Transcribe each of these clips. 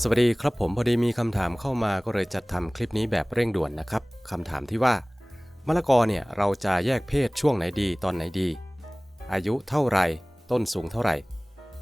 สวัสดีครับผมพอดีมีคำถามเข้ามาก็เลยจัดทำคลิปนี้แบบเร่งด่วนนะครับคำถามที่ว่ามะละกอเนี่ยเราจะแยกเพศช่วงไหนดีตอนไหนดี อายุเท่าไหร่ต้นสูงเท่าไหร่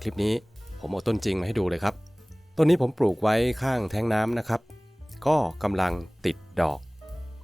คลิปนี้ผมเอาต้นจริงมาให้ดูเลยครับต้นนี้ผมปลูกไว้ข้างแท้งน้ำนะครับ ก็กำลังติดดอก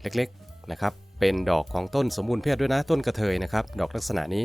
เล็กๆนะครับ เป็นดอกของต้นสมบูรณ์เพศด้วยนะต้นกระเทยนะครับ ดอกลักษณะนี้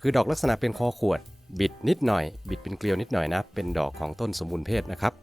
คือดอกลักษณะเป็นคอขวด บิดนิดหน่อย บิดเป็นเกลียวนิดหน่อยนะ เป็นดอกของต้นสมบูรณ์เพศนะครับ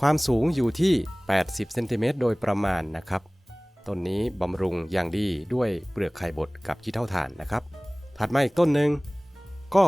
ความสูงอยู่ที่ 80 เซนติเมตรโดยประมาณนะครับ ต้นนี้บำรุงอย่างดีด้วยเปลือกไข่บดกับขี้เท่าถ่านนะครับ ถัดมาอีกต้นหนึ่งก็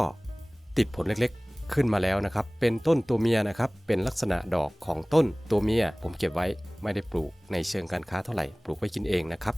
ติดผลเล็กๆ ขึ้นมาแล้วนะครับ เป็นต้นตัวเมียนะครับ เป็นลักษณะดอกของต้นตัวเมีย ผมเก็บไว้ไม่ได้ปลูกในเชิงการค้าเท่าไหร่ ปลูกไว้กินเองนะครับ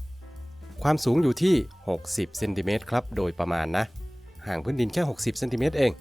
ความสูงอยู่ที่ 60 เซนติเมตรครับ โดยประมาณนะ ห่างพื้นดินแค่ 60 เซนติเมตรเอง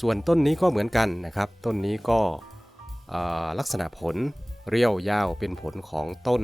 ส่วนต้นนี้ก็เหมือนกันนะครับ ต้นนี้ก็ลักษณะผลเรียวยาวเป็นผลของต้น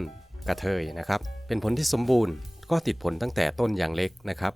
กระเทยนะครับ เป็นผลที่สมบูรณ์ ก็ติดผลตั้งแต่ต้นอย่างเล็กนะครับ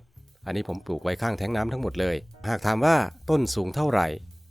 อันนี้ผมปลูกไว้ข้างแท้งน้ำทั้งหมดเลย หากถามว่าต้นสูงเท่าไหร่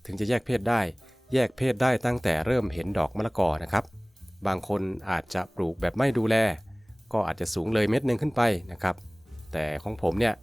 ถึงจะแยกเพศได้ แยกเพศได้ตั้งแต่เริ่มเห็นดอกมะละกอนะครับ บางคนอาจจะปลูกแบบไม่ดูแล ก็อาจจะสูงเลยเม็ดหนึ่งขึ้นไปนะครับ แต่ของผมเนี่ย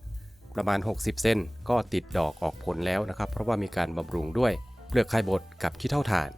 ประมาณ 60 เซนก็ติดดอกออกผลแล้วนะครับ เพราะว่ามีการบำรุงด้วยเปลือกไข่บดกับขี้เท่าถ่าน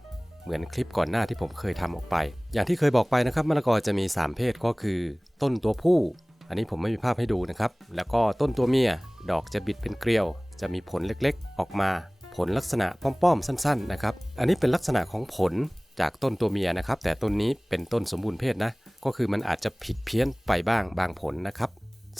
เหมือนคลิปก่อนหน้าที่ผมเคยทำออกไป อย่างที่เคยบอกไปนะครับมะละกอจะมี 3 เพศก็คือ ต้นตัวผู้ อันนี้ผมไม่มีภาพให้ดูนะครับ แล้วก็ต้นตัวเมีย ดอกจะบิดเป็นเกลียว จะมีผลเล็กๆ ออกมา ผลลักษณะป้อมๆ สั้นๆนะครับ อันนี้เป็นลักษณะของผลจากต้นตัวเมียนะครับ แต่ต้นนี้เป็นต้นสมบูรณ์เพศนะ ก็คือมันอาจจะผิดเพี้ยนไปบ้างบางผลนะครับ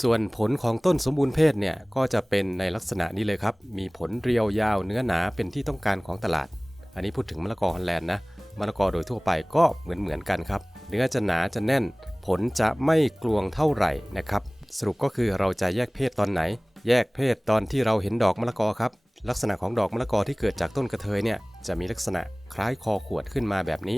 ส่วนผลของต้นสมบูรณ์เพศเนี่ยก็จะเป็นในลักษณะนี้เลยครับ มีผลเรียวยาวเนื้อหนาเป็นที่ต้องการของตลาด อันนี้พูดถึงมะละกอฮอลแลนด์นะมะละกอโดยทั่วไปก็เหมือนเหมือนๆกันครับ เนื้อจะหนาจะแน่น ผลจะไม่กลวงเท่าไหร่นะครับ สรุปก็คือเราจะแยกเพศตอนไหน แยกเพศตอนที่เราเห็นดอกมะละกอครับ ลักษณะของดอกมะละกอที่เกิดจากต้นกระเทยเนี่ยจะมีลักษณะคล้ายคอขวดขึ้นมาแบบนี้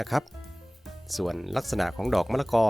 นะครับ ส่วนลักษณะของดอกมะละกอ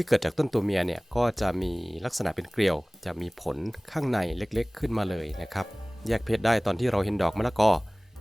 ที่เกิดจากต้นตัวเมียเนี่ยก็จะมีลักษณะเป็นเกลียว จะมีผลข้างในเล็กๆ ขึ้นมาเลยนะครับ แยกเพศได้ตอนที่เราเห็นดอกมะละกอ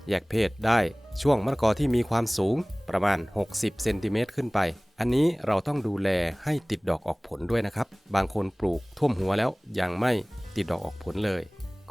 แยกเพศได้ช่วงมะละกอที่มีความสูงประมาณ 60เซนติเมตรขึ้นไป อันนี้เราต้องดูแลให้ติดดอกออกผลด้วยนะครับ บางคนปลูกท่วมหัวแล้วยังไม่ติดดอกออกผลเลย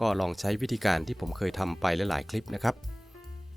ก็ลองใช้วิธีการที่ผมเคยทำไปหลายๆคลิปนะครับ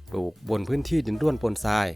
ปลูกบนพื้นที่ดินร่วนปนทราย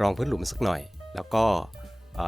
รองพื้นหลุมสักหน่อย แล้วก็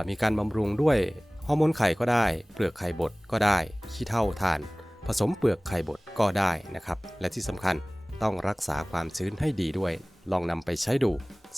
มีการบำรุงด้วยฮอร์โมนไข่ก็ได้ เปลือกไข่บดก็ได้ ขี้เท่าทาน ผสมเปลือกไข่บดก็ได้นะครับ และที่สำคัญต้องรักษาความชื้นให้ดีด้วย ลองนำไปใช้ดู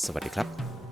สวัสดีครับ